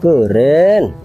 keren.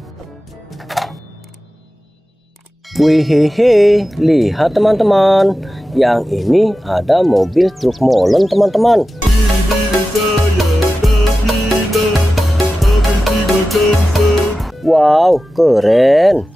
Wihihi, lihat teman-teman. Yang ini ada mobil truk molen teman-teman. Wow, keren.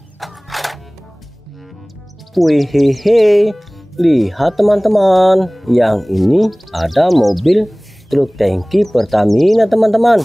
Wihihi, lihat teman-teman. Yang ini ada mobil truk tangki Pertamina teman-teman.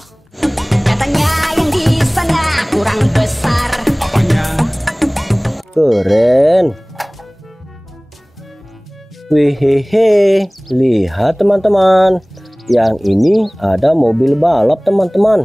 Keren. Wihehe, lihat teman-teman. Yang ini ada mobil balap teman-teman.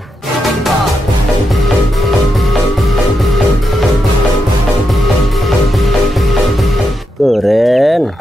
Keren.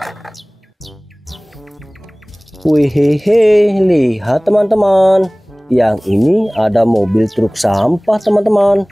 Wihehe, lihat teman-teman. Yang ini ada mobil truk sampah teman-teman.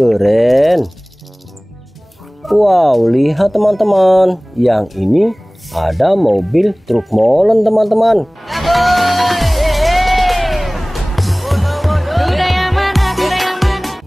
Keren. Wow, lihat teman-teman. Yang ini ada mobil truk molen teman-teman.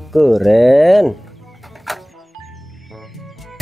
Keren.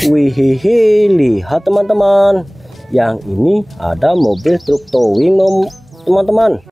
Wihihi, lihat teman-teman. Yang ini ada mobil truk towing teman-teman.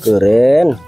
Keren.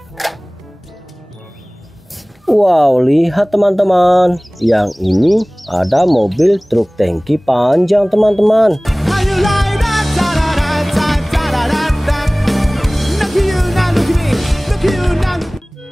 Wow, lihat teman-teman. Yang ini ada mobil truk tangki panjang teman-teman.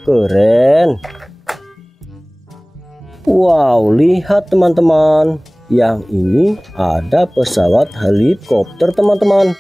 Keren. Wow, lihat teman-teman. Yang ini ada pesawat helikopter teman-teman.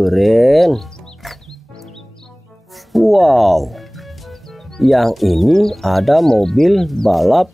Keren. Wow. Yang ini ada mobil balap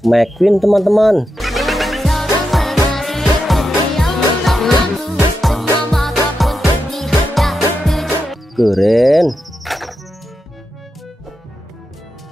McQueen teman-teman. Keren.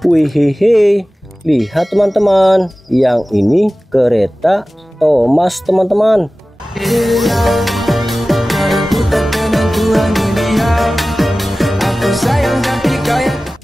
Wihihi, lihat teman-teman. Yang ini kereta Thomas teman-teman.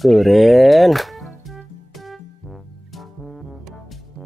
Keren.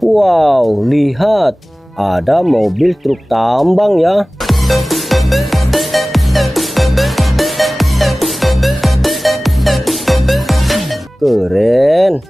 Wow, lihat. Ada mobil truk tambang ya. Keren.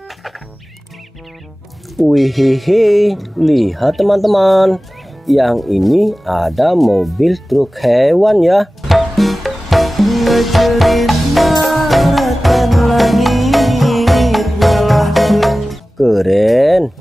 Wihihi, lihat teman-teman. Yang ini ada mobil truk hewan ya. Keren.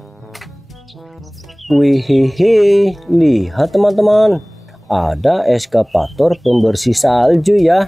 Wihihi, lihat teman-teman. Ada eskavator pembersih salju ya.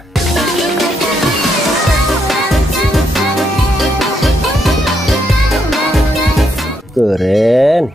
Keren.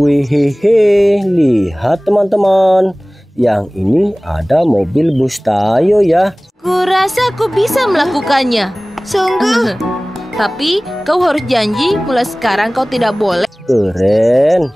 Wihihi, lihat teman-teman. Yang ini ada mobil bus Tayo ya. Kurasa aku bisa melakukannya. Sungguh. Tapi kau harus janji mulai sekarang kau tidak boleh. Keren.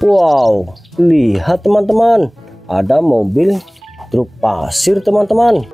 Wow, lihat teman-teman. Ada mobil truk pasir teman-teman.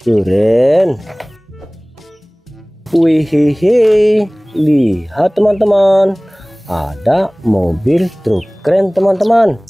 Keren. Wihihi, lihat teman-teman. Ada mobil truk keren teman-teman.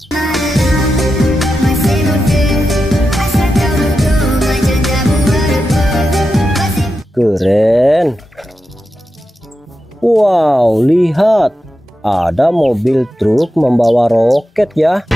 Keren. Wow, lihat. Ada mobil truk membawa roket ya.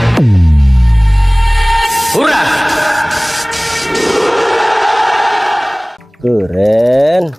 Keren.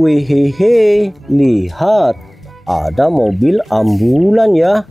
Wihihi, lihat. Ada mobil ambulan ya.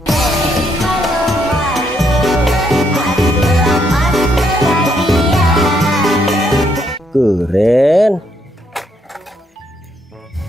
Keren.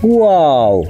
Wow.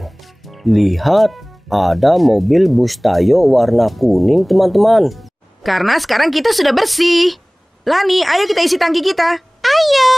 lihat ada mobil bus Tayo warna kuning teman-teman. Karena sekarang kita sudah bersih. Lani, ayo kita isi tangki kita. Ayo,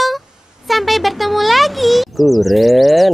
sampai bertemu lagi. Keren.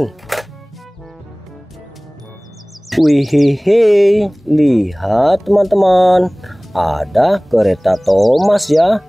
Wihihi, lihat teman-teman, ada kereta Thomas ya.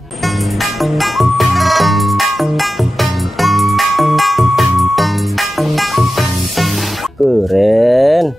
Keren.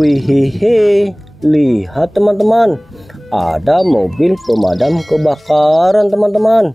Wihihi, lihat teman-teman, ada mobil pemadam kebakaran teman-teman.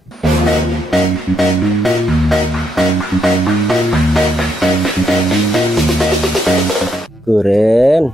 Keren.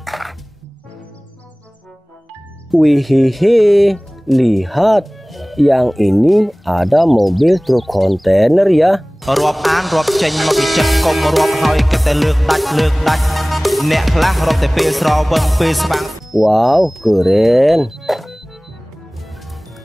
Wihihi, lihat. Yang ini ada mobil truk kontainer ya. រាប់អានរាប់ចេញមកពីចិត្តកុំរាប់ហើយគិតតែលើកដាច់លើកដាច់អ្នកខ្លះរាប់តែពេលស្រវឹងពេលស្វាំង Wow, keren.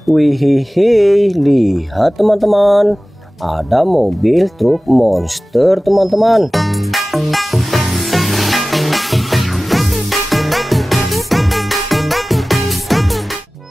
Wihihi, lihat teman-teman. Ada mobil truk monster teman-teman.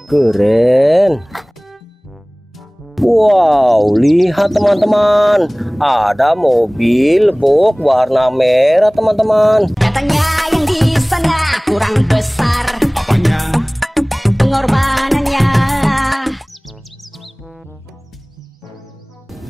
Keren. Wow, lihat teman-teman. Ada mobil box warna merah teman-teman. Katanya yang di sana kurang besar Pengorbanannya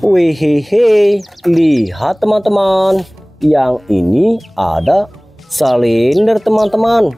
Wihihi, lihat teman-teman. Yang ini ada silinder teman-teman.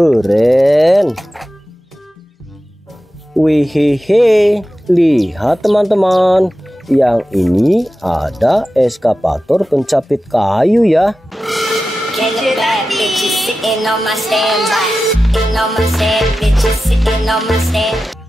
Keren. Wihihi, lihat teman-teman. Yang ini ada eskapator pencapit kayu ya.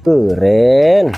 Keren.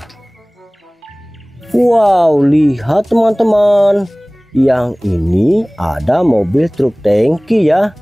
Wow, lihat teman-teman. Yang ini ada mobil truk tangki ya.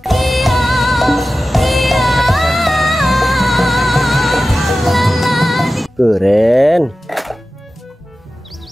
Keren.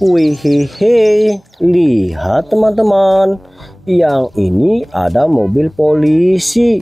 Wihihi, lihat teman-teman. Yang ini ada mobil polisi.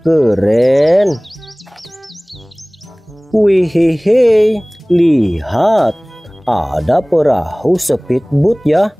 Keren. Wihihi, lihat. Ada perahu speedboat ya.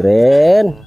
Keren.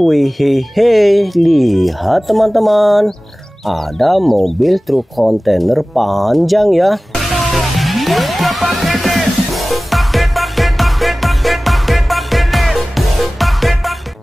Wihihi, lihat teman-teman. Ada mobil truk kontainer panjang ya.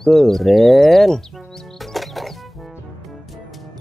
Keren.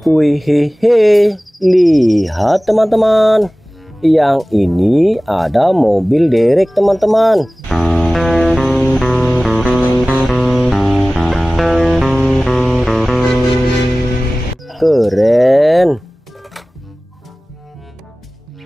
Wihihi, lihat teman-teman. Yang ini ada mobil derek teman-teman. Keren.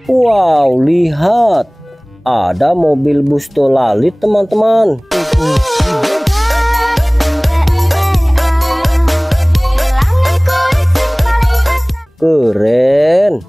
Wow, lihat. Ada mobil bus tolalit teman-teman. Keren.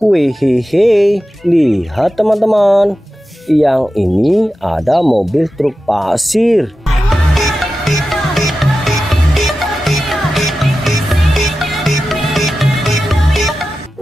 Wihihi, lihat teman-teman. Yang ini ada mobil truk pasir.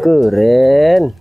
Keren.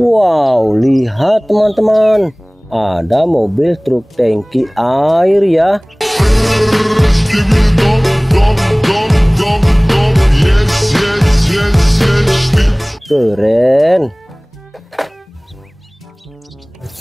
Wow, lihat teman-teman. Ada mobil truk tangki air ya. Keren.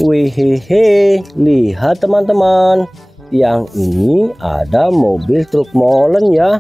Wihihi, lihat teman-teman. Yang ini ada mobil truk molen ya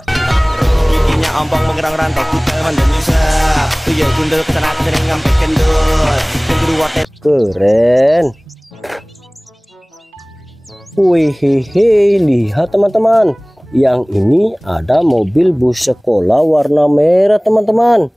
ompong mengerang rantau ku teman dan nyusap Tuyo gundul ke sana kering ngampe kendul Kendul wate Keren. Wih, lihat teman-teman. Yang ini ada mobil bus sekolah warna merah teman-teman.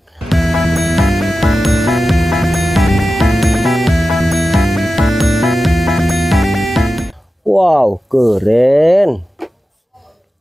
Wow keren.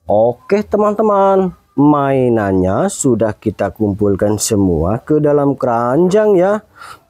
Oke teman-teman mainannya sudah kita kumpulkan semua ke dalam keranjang ya.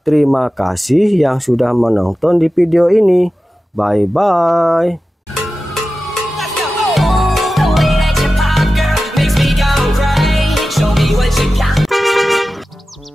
Terima kasih yang sudah menonton di video ini. Bye-bye.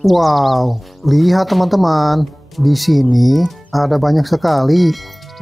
Wow, lihat teman-teman. Di sini ada banyak sekali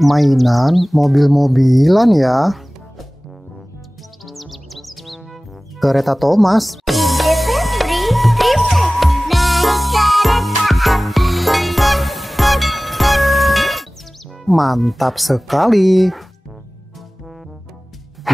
mainan mobil-mobilan ya. Kereta Thomas, mantap sekali.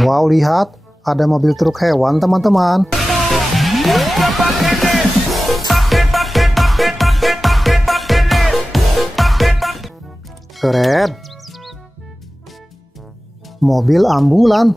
Wow, lihat ada mobil truk hewan teman-teman. Keren. Mobil ambulan.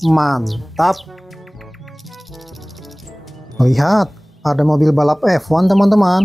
Mantap. Lihat, ada mobil balap F1 teman-teman.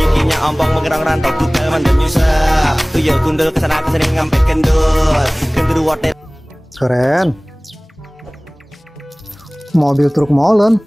Giginya ompong menggerang rantau ku teman dan nyusah Tuyul gundul ke sana ke sini ngampe kendul Kenduru watet Keren. Mobil truk molen.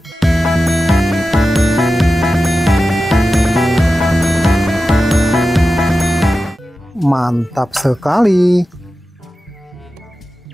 Mantap sekali.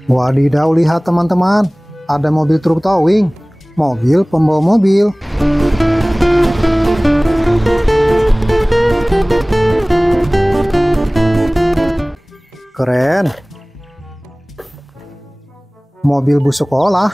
Wadidaw, lihat teman-teman. Ada mobil truk towing. Mobil pembawa mobil. Keren. Mobil bus sekolah.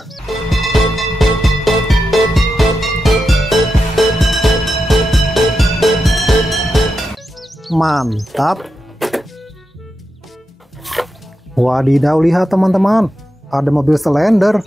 Mantap. Wadidaw, lihat teman-teman. Ada mobil Slender.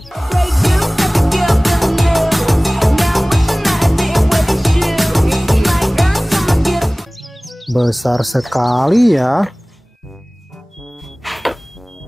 Besar sekali ya.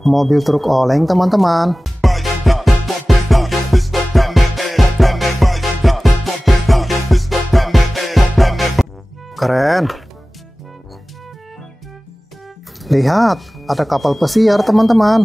Mobil truk oleng teman-teman. Keren. Lihat, ada kapal pesiar teman-teman.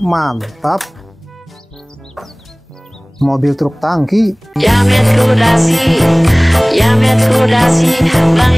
Mantap. Mobil truk tangki. Kudasi, kudasi, Bang.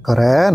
Keren.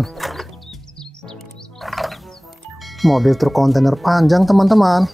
Mobil truk kontainer panjang teman-teman.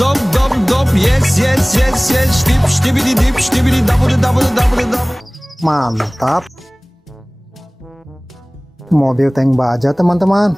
Dop dop dop Yes yes yes yes Ştip ştibidi dip ştibidi dabıdı dabıdı dabıdı dabıdı Mantap. Mobil tank baja teman-teman.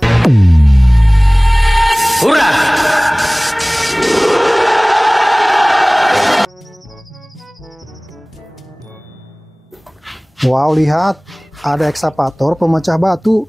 Wow, lihat. Ada ekskavator pemecah batu.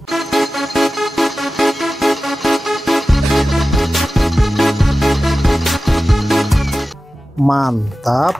Mantap.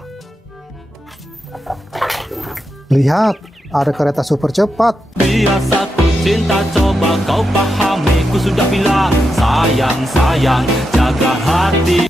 Lihat, ada kereta super cepat. Biasa ku cinta coba kau pahami Ku sudah bilang sayang sayang jaga hati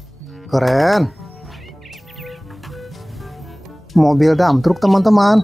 Keren. Mobil dump truk teman-teman.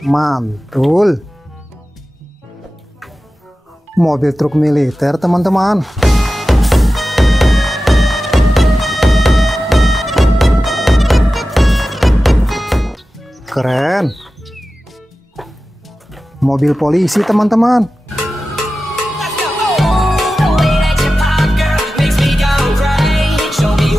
Mantul. Mobil truk militer teman-teman. Keren. Mobil polisi teman-teman.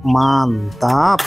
Mantap.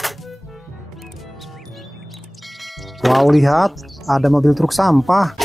Wow, lihat. Ada mobil truk sampah.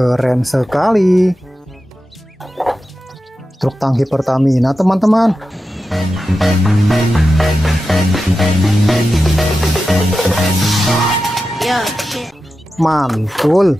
Keren sekali. Truk tangki Pertamina, teman-teman. Mantul.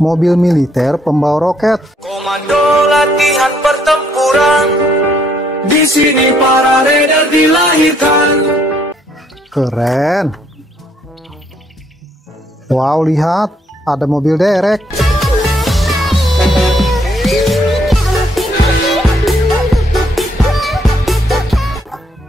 Mobil militer pembawa roket. Komando latihan pertempuran Di sini para raider dilahirkan Keren. Wow, lihat. Ada mobil derek.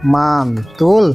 Mantul.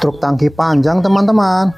Truk tangki panjang, teman-teman.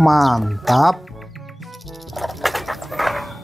Mantap.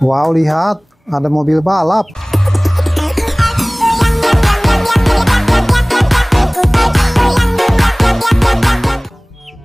Wow, lihat. Ada mobil balap.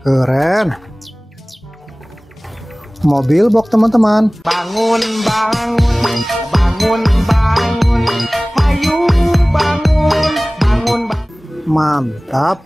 Keren. Mobil box teman-teman. Bangun, bangun, bangun, bangun Ayo bangun, bangun, bangun Mantap.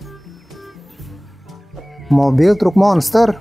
Mobil truk monster.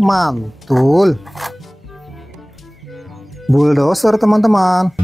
Mantul. Bulldozer teman-teman.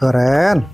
Keren.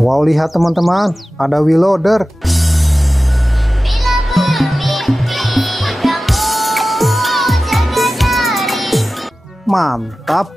Wow, lihat teman-teman, ada wheel loader. Mantap.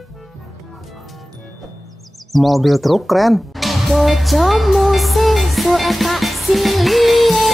Mobil truk keren. Bojomu sesuk tak silie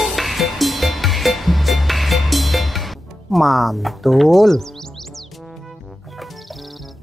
Mantul.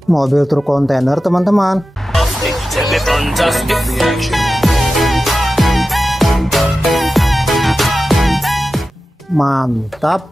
Mobil truk kontainer teman-teman. Mantap.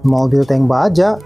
Mobil tank baja.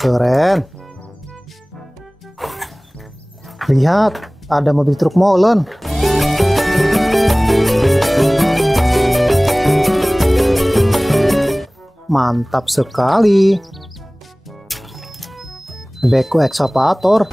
Keren. Lihat, ada mobil truk molen. Mantap sekali. Beko ekskavator.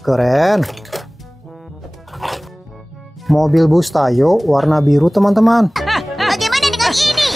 Keren. Mobil bus Tayo warna biru teman-teman. bagaimana dengan ini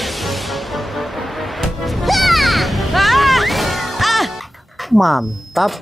Mantap.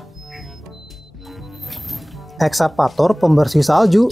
Ekskavator pembersih salju.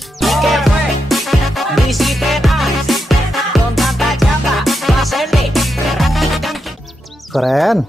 Keren.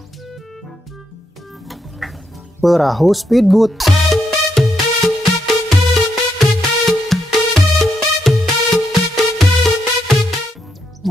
Perahu speedboat.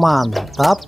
Mantap.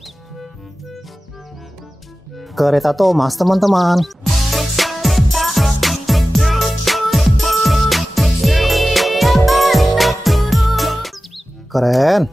Kereta Thomas teman-teman. Keren.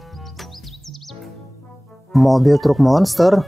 Mobil truk monster.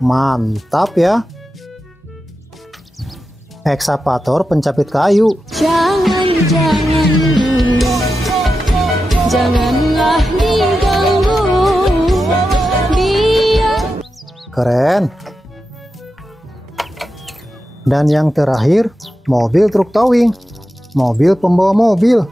Mantap ya. Ekskavator pencapit kayu. jangan Keren. Dan yang terakhir, mobil truk towing. Mobil pembawa mobil.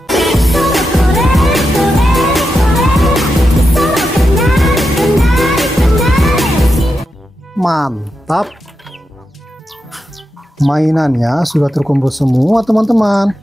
Mantap. Mainannya sudah terkumpul semua teman-teman.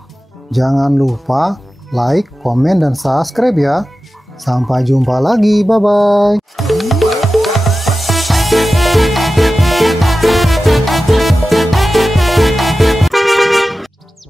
Jangan lupa like, komen, dan subscribe ya. Sampai jumpa lagi. Bye-bye.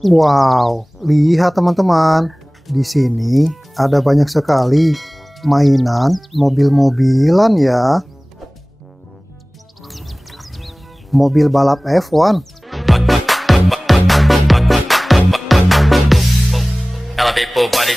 Wow, lihat teman-teman. Di sini ada banyak sekali mainan mobil-mobilan ya. Mobil balap F1,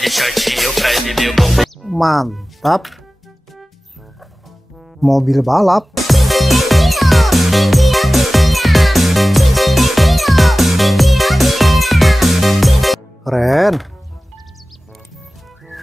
de shortinho pra o movimento. mantap. Mobil balap, keren.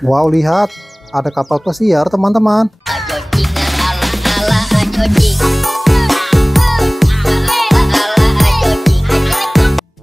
Wow, lihat. Ada kapal pesiar, teman-teman.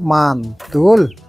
Mantul.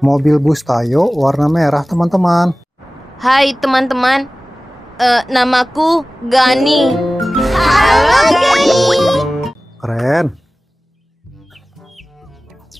Mobil bus Tayo warna merah, teman-teman. Hai teman-teman, Eh, namaku Gani. Keren.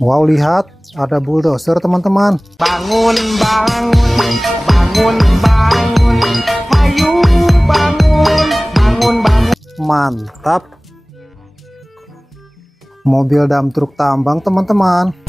Wow, lihat. Ada bulldozer, teman-teman. Bangun, bangun, bangun, bangun Ayo bangun, bangun, bangun Mantap. Mobil dam truk tambang, teman-teman.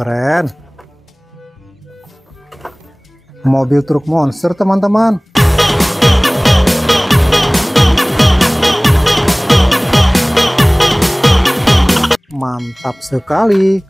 Keren. Mobil truk monster, teman-teman. Mantap sekali.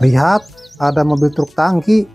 Lihat, ada mobil truk tangki.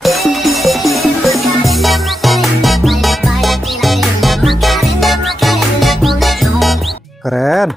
Keren.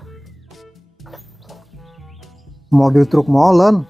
Mobil truk molen.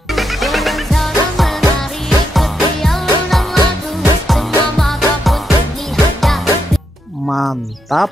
Mantap.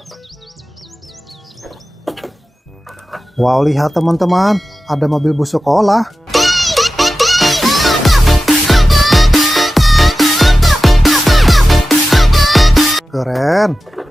Wow, lihat teman-teman, ada mobil bus sekolah. Keren.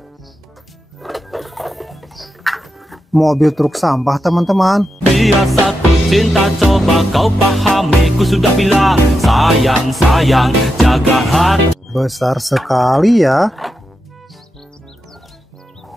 Mobil truk sampah, teman-teman. Biasa ku cinta coba kau pahami Ku sudah bilang sayang sayang jaga hati Besar sekali ya.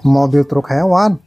Mobil truk hewan.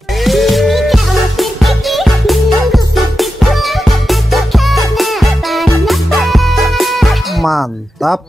Mantap.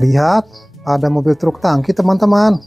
Lihat, ada mobil truk tangki, teman-teman.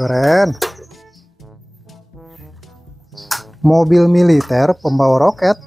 Keren. Mobil militer pembawa roket.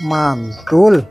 Mantul.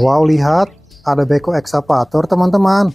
Wow, lihat. Ada beko ekskavator, teman-teman.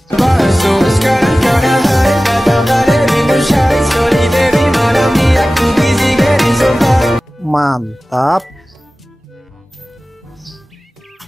Mantap.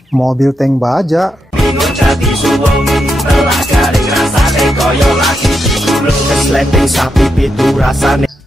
Mobil tank baja.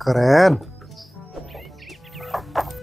Keren.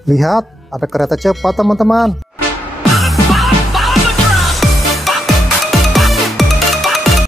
Lihat, ada kereta cepat, teman-teman.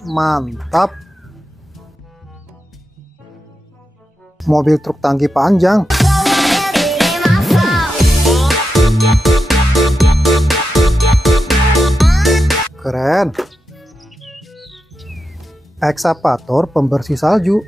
Mantap. Mobil truk tangki panjang. Keren. Ekskavator pembersih salju.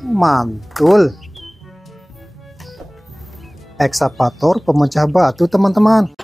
Mantul. Ekskavator pemecah batu, teman-teman.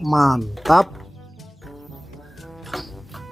Mantap.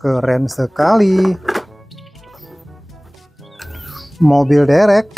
Keren sekali. Mobil derek.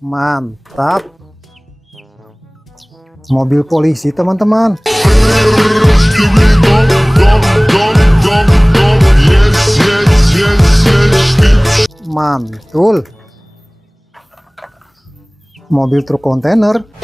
Mantap. Mobil polisi, teman-teman. Mantul. Mobil truk kontainer.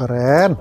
Keren.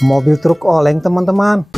Mobil truk oleng teman-teman.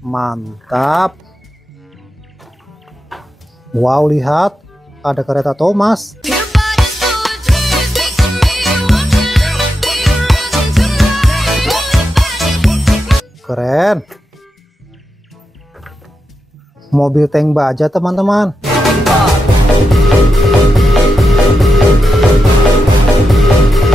Mantap. Wow, lihat. Ada kereta Thomas. Keren. Mobil tank baja teman-teman.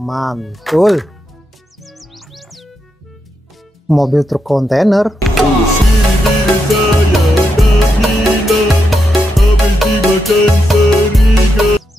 Mantul. Mobil truk kontainer.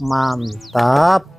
Mantap.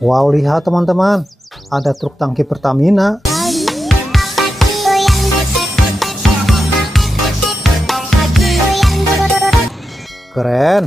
Wow, lihat teman-teman. Ada truk tangki Pertamina. Keren.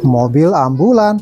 Mobil ambulan.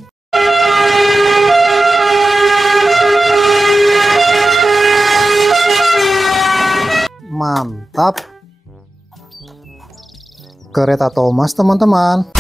Mantap. Kereta Thomas teman-teman.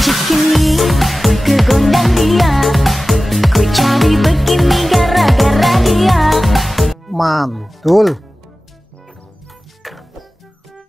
Mantul.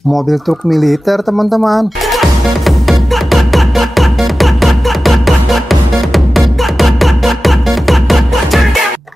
Mobil truk militer teman-teman.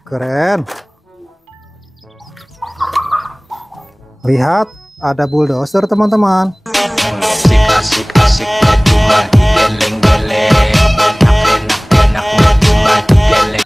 Keren. Lihat, ada bulldozer teman-teman.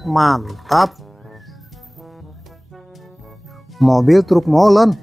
Mantap. Mobil truk molen.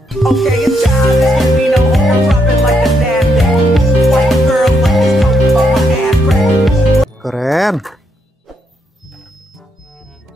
Keren.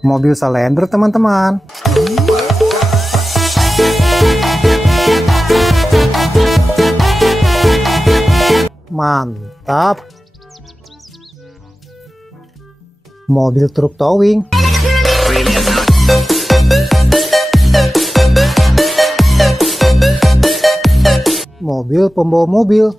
Mobil Salender teman-teman. Mantap. Mobil truk towing. Mobil pembawa mobil.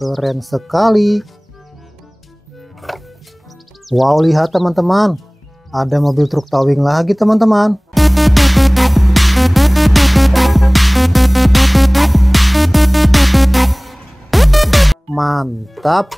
Keren sekali. Wow, lihat teman-teman. Ada mobil truk towing lagi, teman-teman. Mantap.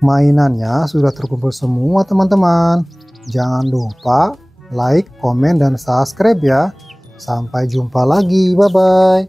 Mainannya sudah terkumpul semua, teman-teman. Jangan lupa like, komen, dan subscribe ya. Sampai jumpa lagi. Bye-bye.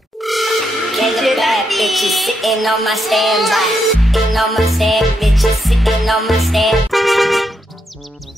Catch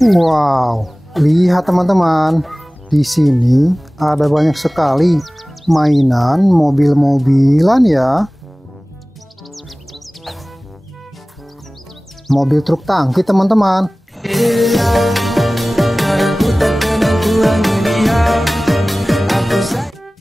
Wow, lihat teman-teman. Di sini ada banyak sekali mainan mobil-mobilan ya. Mobil truk tangki teman-teman.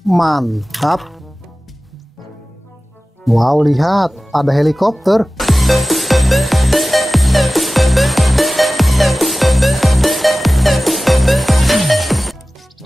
Mantap. Wow, lihat ada helikopter.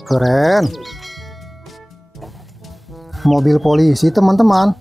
Keren. Mobil polisi, teman-teman.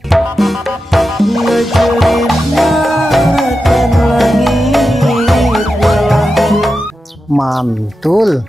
Mantul.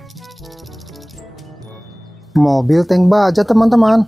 Mobil tank baja, teman-teman.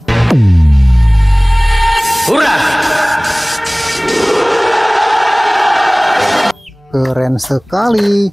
Keren sekali.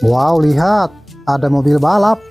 Wow, lihat. Ada mobil balap.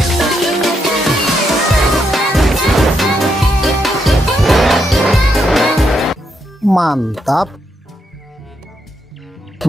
Mantap.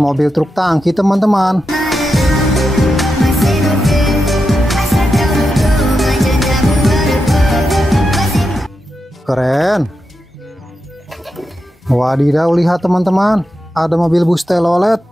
Mobil truk tangki, teman-teman. Keren. Wadidaw, lihat teman-teman. Ada mobil bus telolet.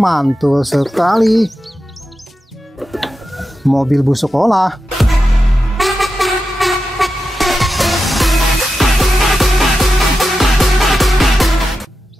Mantul sekali. Mobil bus sekolah.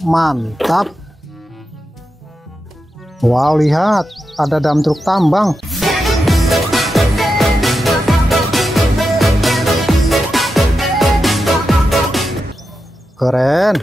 Mantap. Wow, lihat, ada dam truk tambang. Keren.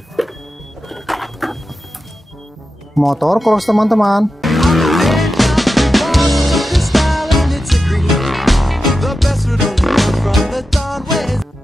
Motor cross teman-teman.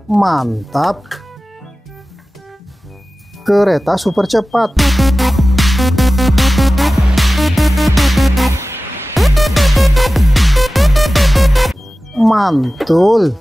Mantap. Kereta super cepat. Mantul.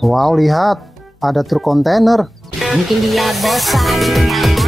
Wow, lihat. Ada truk kontainer. Mungkin dia bosan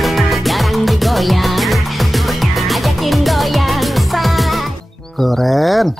Keren.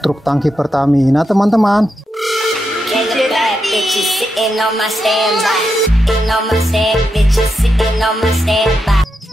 Truk tangki Pertamina, teman-teman.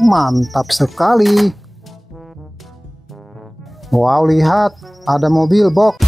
Mantap sekali. Wow, lihat. Ada mobil box.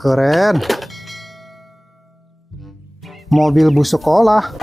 Keren. Mobil bus sekolah.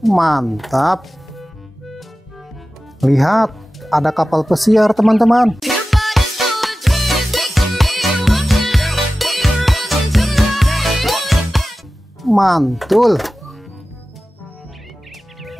Mantap. Lihat, ada kapal pesiar, teman-teman. Mantul.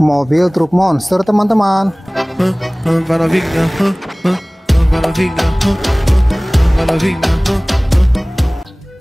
Mobil truk monster, teman-teman.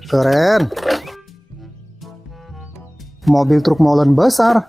Keren. Mobil truk molen besar.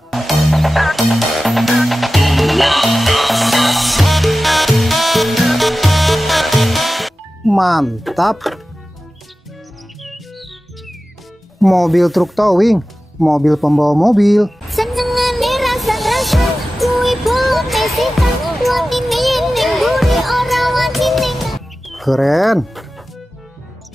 Mantap. Mobil truk towing, mobil pembawa mobil. Keren.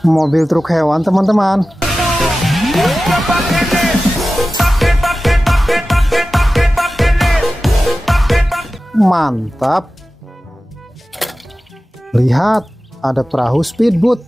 Mobil truk hewan, teman-teman. Mantap. Lihat, ada perahu speedboat.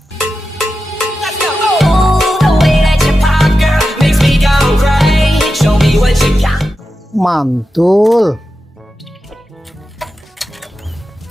Mantul.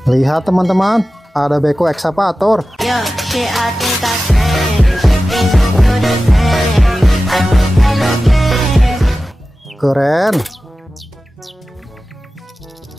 Lihat teman-teman, ada beko think Keren.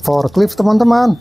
Forklift teman-teman.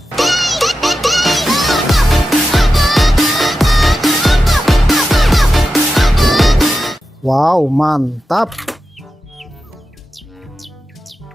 Wow, mantap.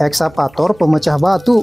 Ekskavator pemecah batu.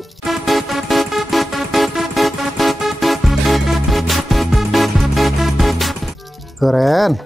Keren.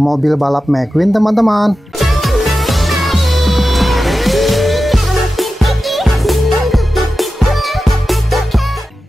Mobil balap McQueen teman-teman.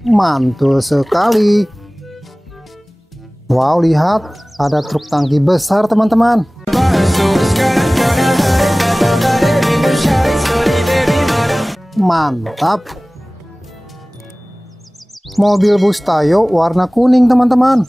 Mantul sekali. Wow, lihat ada truk tangki besar, teman-teman. Mantap. Mobil bus Tayo warna kuning, teman-teman.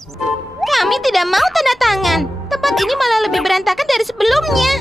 Kami tidak mau tanda tangan. Tempat ini malah lebih berantakan dari sebelumnya.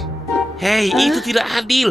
Hei, itu tidak adil.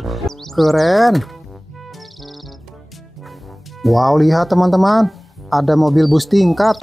Keren. Wow, lihat teman-teman. Ada mobil bus tingkat.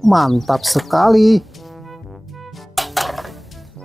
Mantap sekali.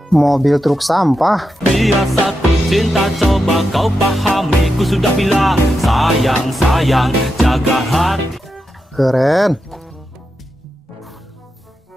Mobil truk sampah. Biasa ku cinta coba kau pahami Ku sudah bilang sayang sayang jaga hati Keren.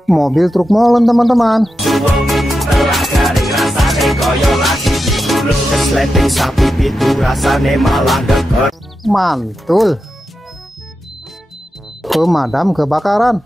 Mobil truk molen teman-teman. Mantul. Pemadam kebakaran.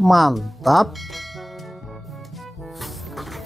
Mantap.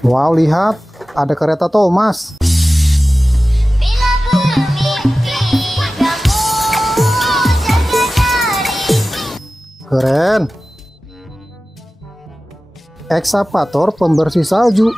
Wow, lihat. Ada kereta Thomas. Keren. Ekskavator pembersih salju.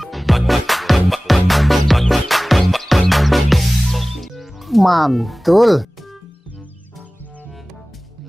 Mantul.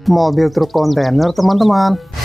Mobil truk kontainer, teman-teman.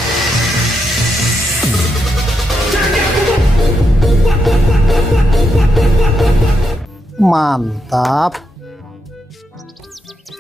Mantap.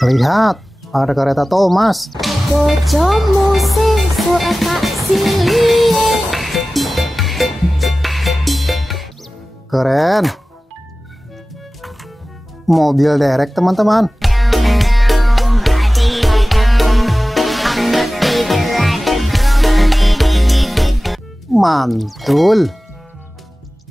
Lihat, ada kereta Thomas. Bojomu sing tak silie Keren. Mobil derek, teman-teman. Mantul.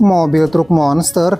Mobil truk monster.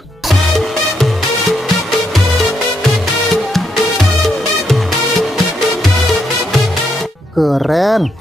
Keren.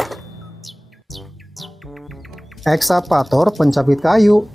Ekskavator pencapit kayu.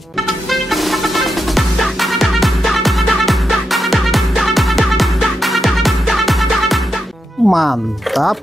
Mantap.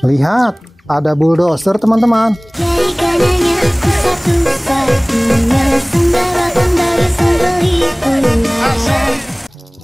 Lihat, ada bulldozer teman-teman.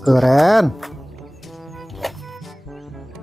Keren.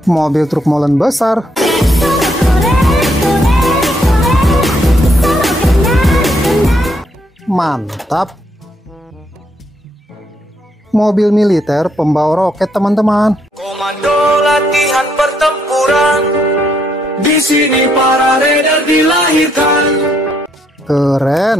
Mobil truk molen besar. Mantap. Mobil militer pembawa roket teman-teman. Komando latihan pertempuran. Di sini para raider dilahirkan. Keren.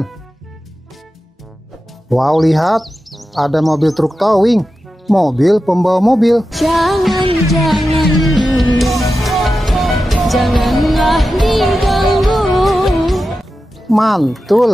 Wow, lihat. Ada mobil truk towing. Mobil pembawa mobil. Jangan, jangan dulu Janganlah diganggu Mantul.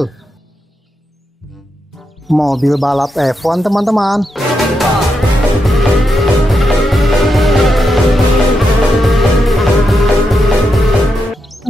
Mobil balap F1 teman-teman.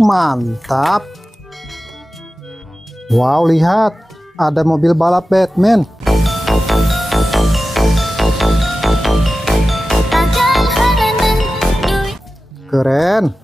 Mantap. Wow, lihat. Ada mobil balap Batman. Keren.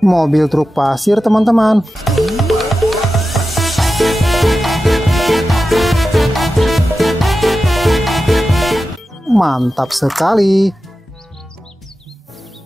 Mobil truk pasir teman-teman. Mantap sekali.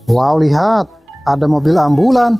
Wow, lihat. Ada mobil ambulan.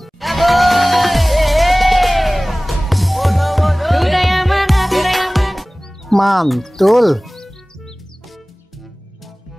Mantul.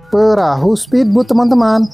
Perahu speedboat teman-teman.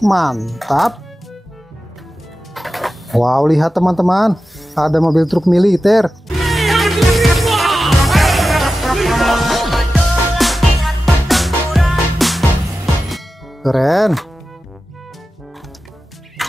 Mantap. Wow, lihat teman-teman. Ada mobil truk militer. Keren.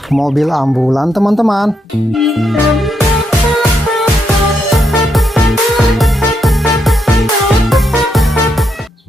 Mobil ambulan teman-teman.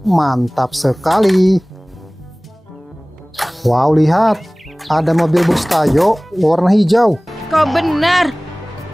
Mantap sekali. Wow, lihat. Ada mobil bus Tayo warna hijau. Kau benar.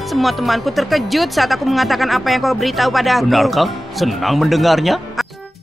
Semua temanku terkejut saat aku mengatakan apa yang kau beritahu pada aku. Benarkah? Senang mendengarnya.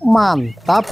Mantap.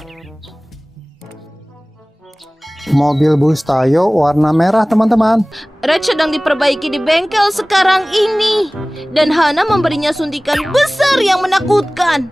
Mobil bus Tayo warna merah, teman-teman. Red sedang diperbaiki di bengkel sekarang ini. Dan Hana memberinya suntikan besar yang menakutkan.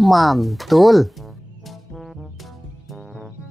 Mantul.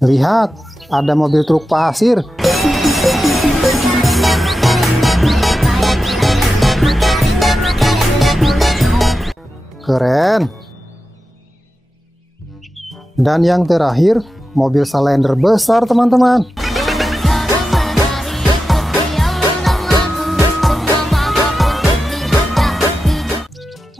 Lihat, ada mobil truk pasir. Keren. Dan yang terakhir, mobil Salender besar, teman-teman.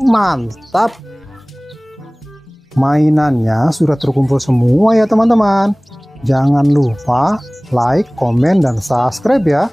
Mantap. Mainannya sudah terkumpul semua ya teman-teman. Jangan lupa like, komen, dan subscribe ya.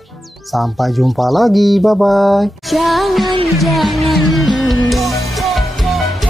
Sampai jumpa lagi. Bye-bye. Jangan, jangan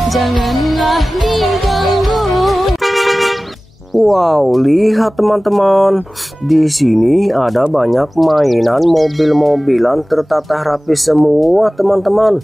Janganlah Wow, lihat teman-teman. Di sini ada banyak mainan mobil-mobilan tertata rapi semua, teman-teman.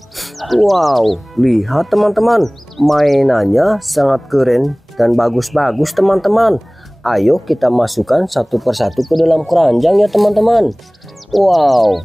Wow, lihat teman-teman. Mainannya sangat keren dan bagus-bagus, teman-teman. Ayo kita masukkan satu persatu ke dalam keranjang ya, teman-teman. Wow.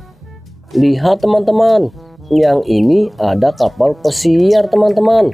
Lihat teman-teman. Yang ini ada kapal pesiar, teman-teman.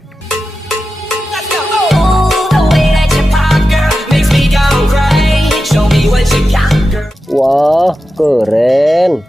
Wah, keren.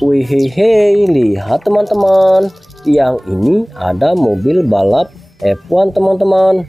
Wih, lihat teman-teman. Yang ini ada mobil balap F1 teman-teman.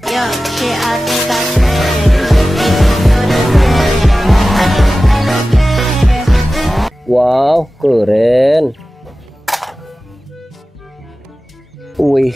Wow, keren. Wih,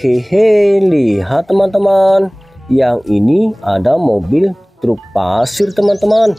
lihat teman-teman. Yang ini ada mobil truk pasir teman-teman.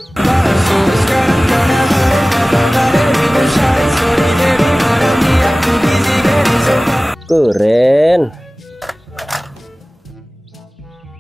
Keren.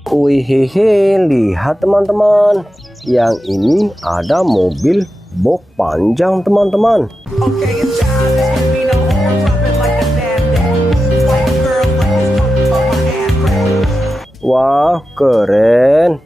Wih, lihat teman-teman. Yang ini ada mobil box panjang teman-teman. Wah, keren.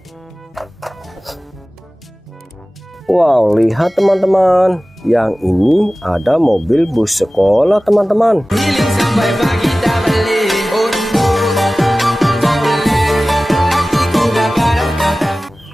Wow, lihat teman-teman. Yang ini ada mobil bus sekolah, teman-teman.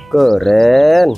Keren.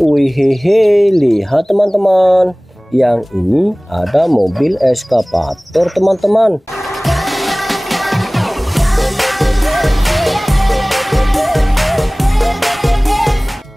Wih, lihat teman-teman. Yang ini ada mobil eskavator, teman-teman.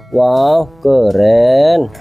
Wow, keren.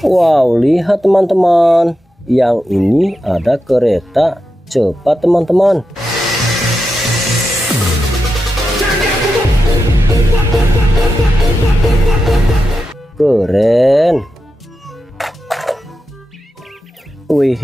Wow, lihat teman-teman. Yang ini ada kereta cepat, teman-teman. Keren. Wih,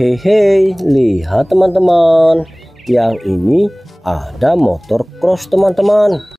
lihat teman-teman. Yang ini ada motor cross, teman-teman.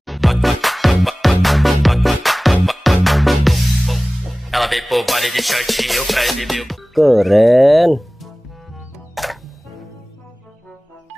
Pro baile de shortinho pra exibir o Keren.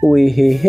Wih,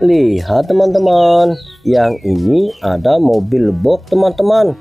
lihat teman-teman. Yang ini ada mobil box, teman-teman.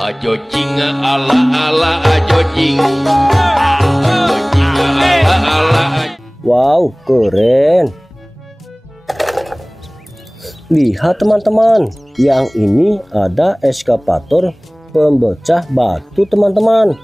Ajo jinga ala ala ajo jing Ajo jinga ala ala Wow, keren. Lihat teman-teman, yang ini ada eskavator pembecah batu, teman-teman.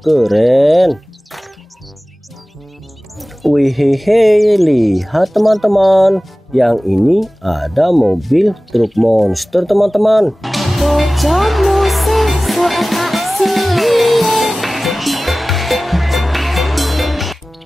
Keren. Wih, lihat teman-teman. Yang ini ada mobil truk monster, teman-teman.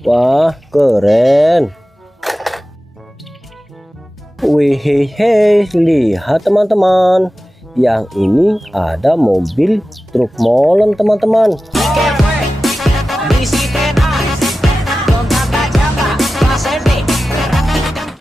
Wah, keren. Wih, lihat teman-teman. Yang ini ada mobil truk molen, teman-teman.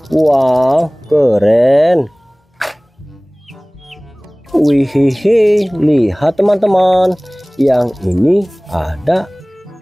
Wow, keren. Wih, lihat teman-teman. Yang ini ada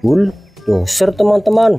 bulldozer, teman-teman.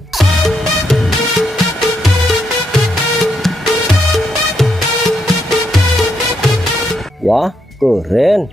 Wah, keren.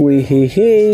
Wih,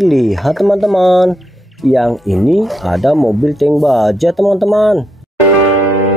lihat teman-teman. Yang ini ada mobil tank baja, teman-teman.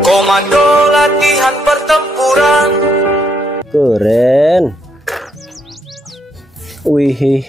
Komando latihan pertempuran Keren. Wih,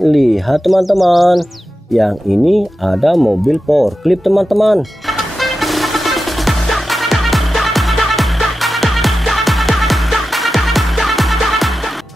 lihat teman-teman. Yang ini ada mobil power clip, teman-teman.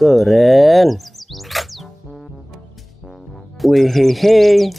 Keren. Wih,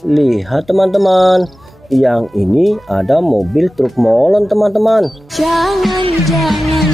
lihat teman-teman. Yang ini ada mobil truk molen, teman-teman. Jangan, jangan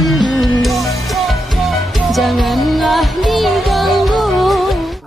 Janganlah digoda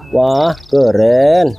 Wah, keren.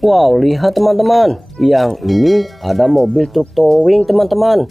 Wow, lihat teman-teman. Yang ini ada mobil truk towing, teman-teman.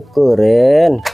Wow, keren.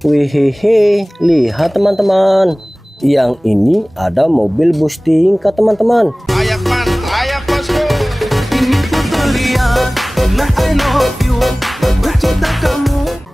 Wihihi, lihat teman-teman. Yang ini ada mobil bus tingkat, teman-teman.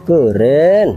Keren.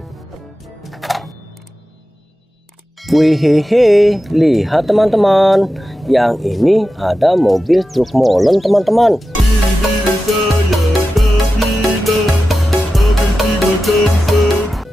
Wihihi, lihat teman-teman. Yang ini ada mobil truk molen, teman-teman.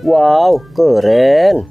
Wow, keren.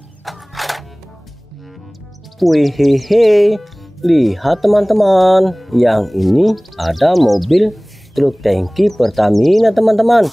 Wihihi, lihat teman-teman. Yang ini ada mobil truk tangki Pertamina, teman-teman.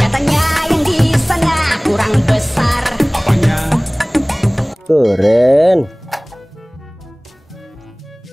Katanya yang di sana kurang besar. Keren.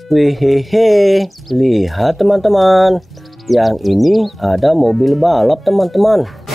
Wihehe, lihat teman-teman. Yang ini ada mobil balap, teman-teman.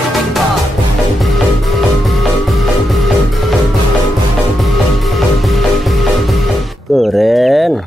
Keren.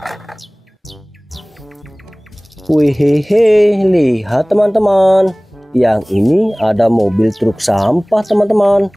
Wihehe, lihat teman-teman. Yang ini ada mobil truk sampah, teman-teman.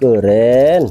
Keren.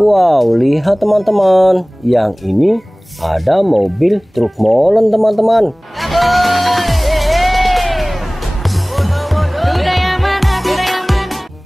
Wow, lihat teman-teman. Yang ini ada mobil truk molen, teman-teman.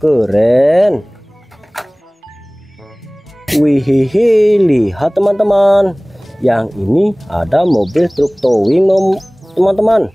Keren. Wihihi, lihat teman-teman. Yang ini ada mobil truk towing, teman-teman.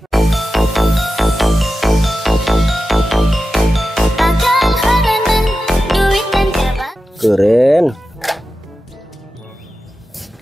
Keren.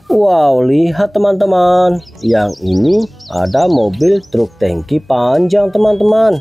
Wow, lihat teman-teman. Yang ini ada mobil truk tangki panjang, teman-teman.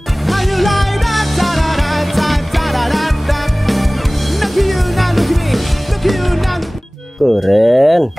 Keren.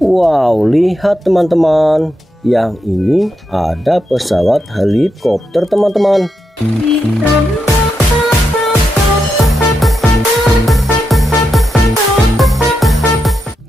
Wow, lihat teman-teman. Yang ini ada pesawat helikopter, teman-teman.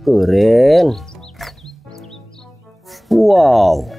Keren. Wow.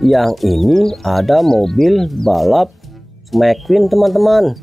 Yang ini ada mobil balap McQueen, teman-teman.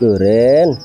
Keren.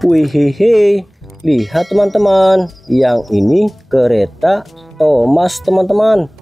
Wihihi, lihat teman-teman. Yang ini kereta Thomas, teman-teman.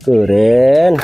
Keren.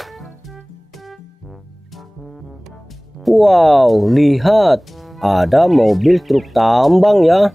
Wow, lihat. Ada mobil truk tambang ya.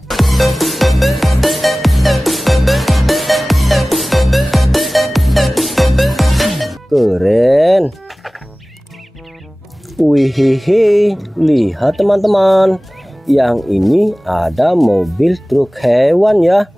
Keren. Wihihi, lihat teman-teman. Yang ini ada mobil truk hewan ya.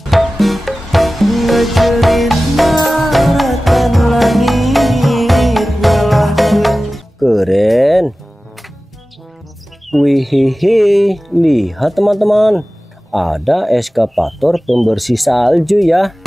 Keren. Wihihi, lihat teman-teman. Ada eskavator pembersih salju ya.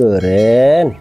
Keren.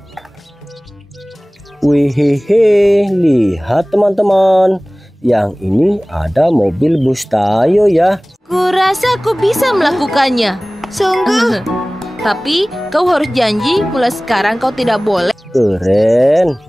Wihihi, lihat teman-teman. Yang ini ada mobil bus Tayo ya. Kurasa aku bisa melakukannya. Sungguh? Tapi kau harus janji mulai sekarang kau tidak boleh. Keren.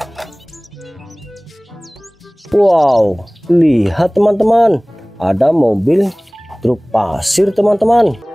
Wow, lihat teman-teman. Ada mobil truk pasir teman-teman.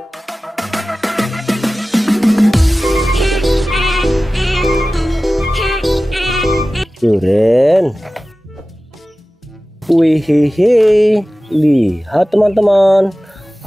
Keren. Wihihi, lihat teman-teman.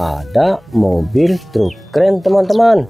Ada mobil truk keren teman-teman.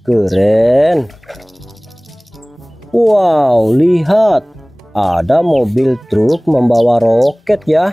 Keren. Wow, lihat. Ada mobil truk membawa roket ya.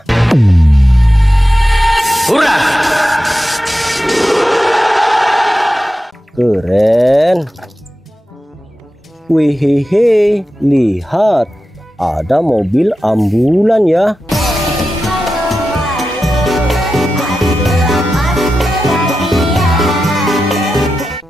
Keren. Wihihi, lihat. Ada mobil ambulan ya.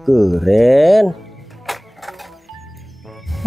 Keren.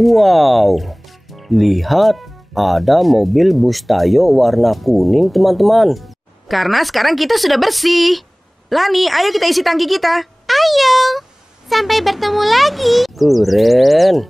Wow. Lihat, ada mobil bus Tayo warna kuning, teman-teman. Karena sekarang kita sudah bersih. Lani, ayo kita isi tangki kita. Ayo, sampai bertemu lagi. Keren.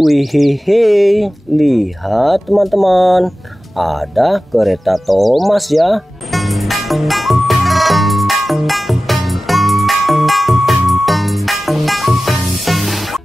Wihihi, lihat teman-teman. Ada kereta Thomas ya.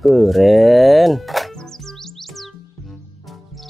Keren.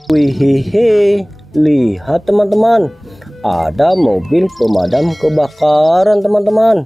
Wihihi, lihat teman-teman. Ada mobil pemadam kebakaran teman-teman.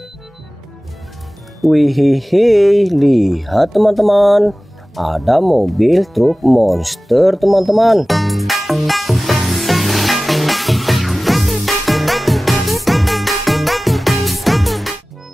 Wihihi, lihat teman-teman. Ada mobil truk monster teman-teman.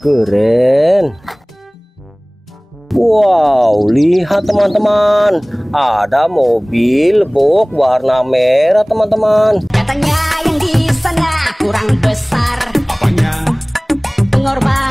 Keren. Wow, lihat teman-teman. Ada mobil box warna merah teman-teman. Katanya yang di sana kurang besar Apanya? pengorbanannya.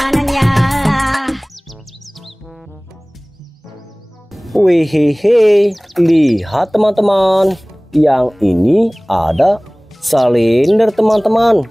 Wihihi, lihat teman-teman. Yang ini ada silinder teman-teman.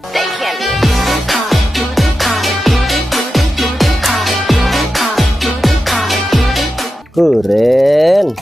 Keren.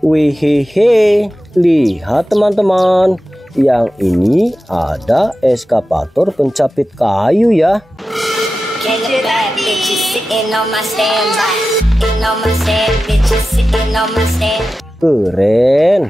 Wihihi, lihat teman-teman. Yang ini ada eskapator pencapit kayu ya. Sitting on my standby. Sitting on my stand, bitches sitting on my stand. Keren.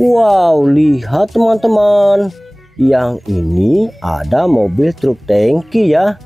Wow, lihat teman-teman. Yang ini ada mobil truk tangki ya.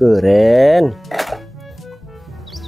Keren.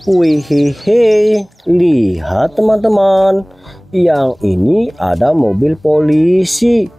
Wihihi, lihat teman-teman. Yang ini ada mobil polisi.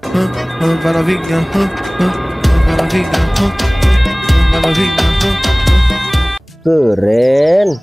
Keren.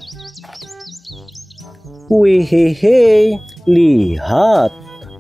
Wihihi, lihat.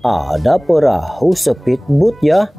Ada perahu speedboat ya.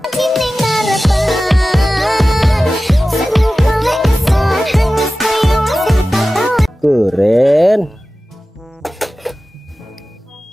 Keren.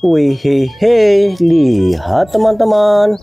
Wihihi, lihat teman-teman.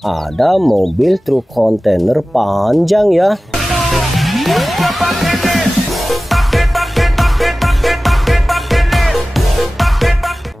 Ada mobil truk kontainer panjang ya.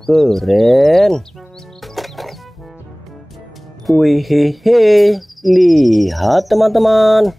Keren. Wihihi, lihat teman-teman.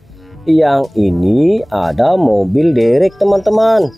Yang ini ada mobil derek teman-teman.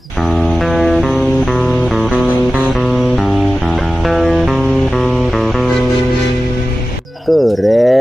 Keren.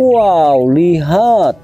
Wow, lihat.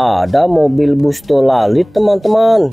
Ada mobil bus tolalit teman-teman.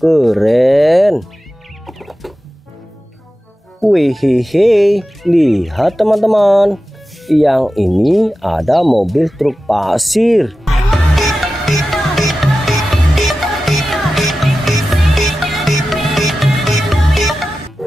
Keren. Wihihi, lihat teman-teman. Yang ini ada mobil truk pasir.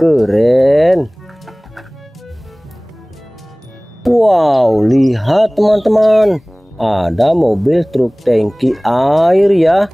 Keren. Wow, lihat teman-teman. Ada mobil truk tangki air ya.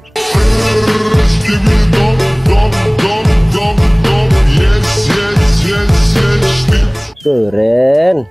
Keren.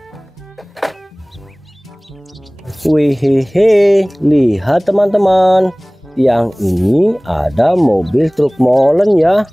Wih, hehe, lihat teman-teman. Yang ini ada mobil truk molen ya.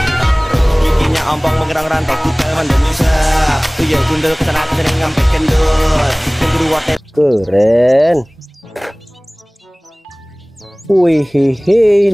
Giginya ompong mengerang rantau kutel mandem nyusap Tuyul gundul ke sana ke sini ngampe kendul Kenduru wate Keren. Wih,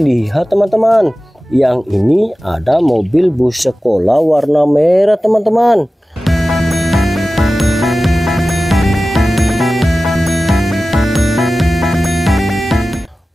lihat teman-teman. Yang ini ada mobil bus sekolah warna merah teman-teman.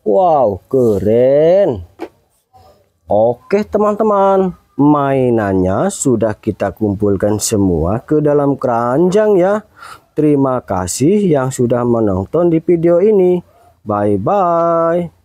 Wow, keren. Oke teman-teman, mainannya sudah kita kumpulkan semua ke dalam keranjang ya. Terima kasih yang sudah menonton di video ini. Bye-bye.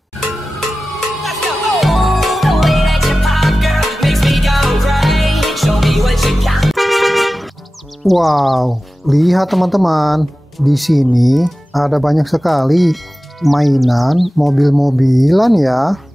Wow, lihat teman-teman. Di sini ada banyak sekali mainan mobil-mobilan ya.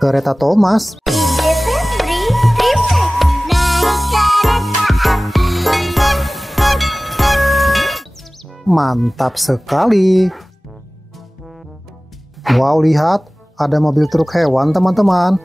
Kereta Thomas, mantap sekali. Wow, lihat ada mobil truk hewan teman-teman.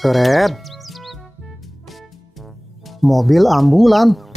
Keren. Mobil ambulan.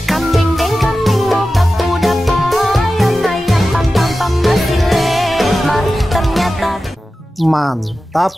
Mantap.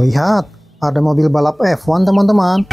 Lihat, ada mobil balap F1 teman-teman.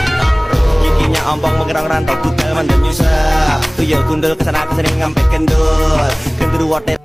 Giginya ompong mengerang rantau kutel mandem nyusap Tuyul gundul ke sana ke sini ngampe kendul Kenduru wate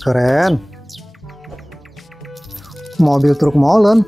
Keren. Mobil truk molen.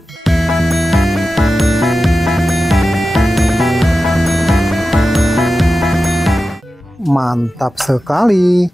Mantap sekali.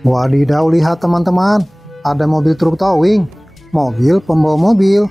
Wadidaw, lihat teman-teman. Ada mobil truk towing. Mobil pembawa mobil.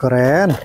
Keren.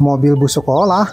Mobil bus sekolah.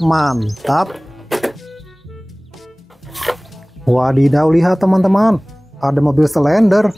Mantap. Wadidaw, lihat teman-teman. Ada mobil Slender.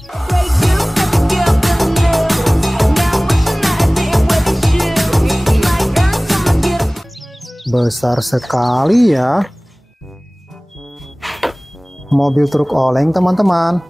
Besar sekali ya. Mobil truk oleng teman-teman.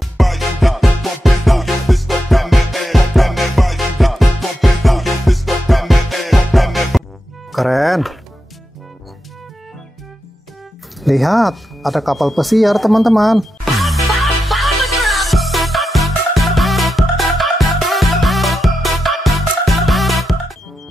Keren. Lihat, ada kapal pesiar teman-teman.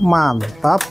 Mantap.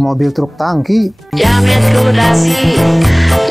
Mobil truk tangki. Yamet kudasi,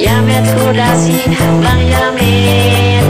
Yamet kudasi, Bang Yamin.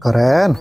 Keren.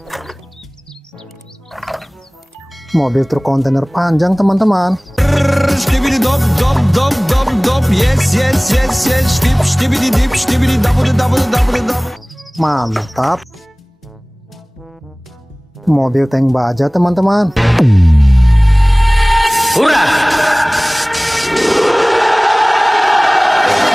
Mobil truk kontainer panjang teman-teman. Skibidi dop dop dop Yes yes yes yes Skip skibidi dip skibidi double double double double Mantap. Mobil tank baja teman-teman.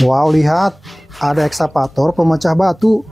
Wow, lihat. Ada ekskavator pemecah batu.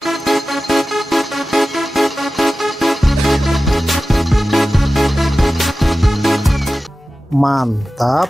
Mantap.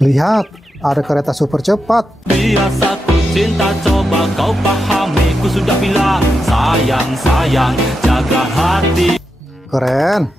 Lihat, ada kereta super cepat. Biasa ku cinta coba kau pahami Ku sudah bilang sayang sayang jaga hati Keren.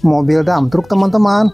Mobil dump truk teman-teman.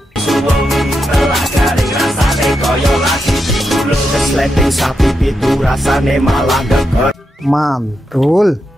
Mantul.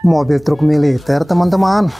Mobil truk militer teman-teman.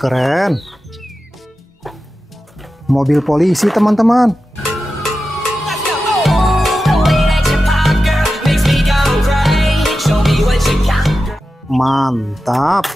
Keren. Mobil polisi teman-teman. Mantap.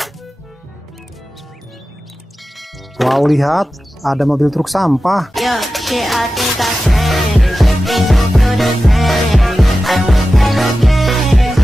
Wow, lihat, ada mobil truk sampah. Yo, shit, I think I changed. Think you do the same. I think that again.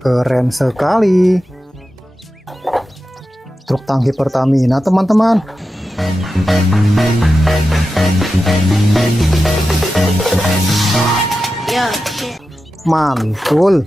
Keren sekali. Truk tangki Pertamina, teman-teman. Mantul.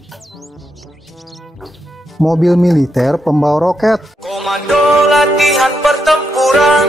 Mobil militer pembawa roket. Komando latihan pertempuran.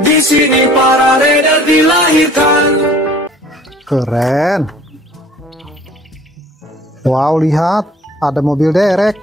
Di sini para raider dilahirkan. Keren. Wow, lihat. Ada mobil derek.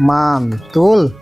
Mantul.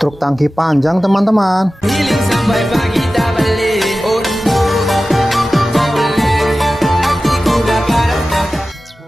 Truk tangki panjang, teman-teman.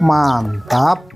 Mantap.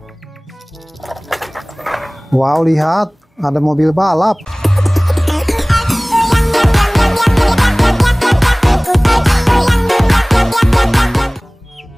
Wow, lihat. Ada mobil balap.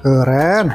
Keren.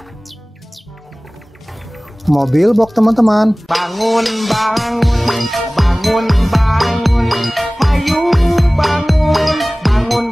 Mobil box teman-teman. Bangun, bangun, bangun, bangun. Ayo bangun, bangun.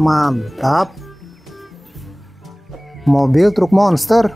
Mantap. Mobil truk monster.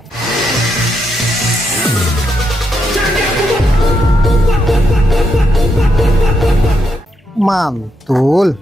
Mantul.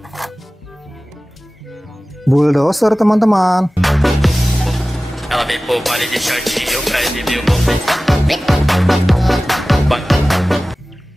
Bulldozer teman-teman.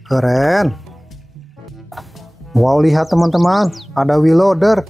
Keren. Wow, lihat teman-teman, ada wheel loader.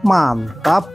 Mantap.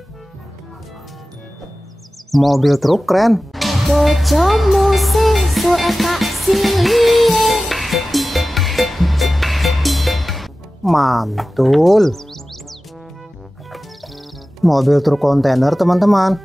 Mobil truk keren. Bojomu sesuk tak silie Mantul. Mobil truk kontainer teman-teman.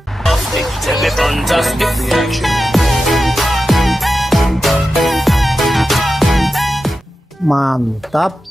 Mantap.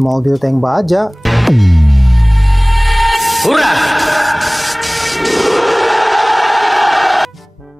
Mobil tank baja.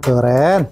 Keren.